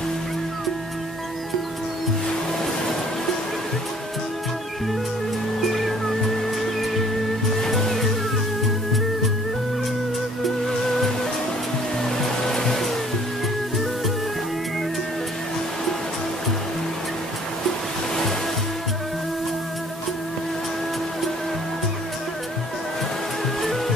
Bye.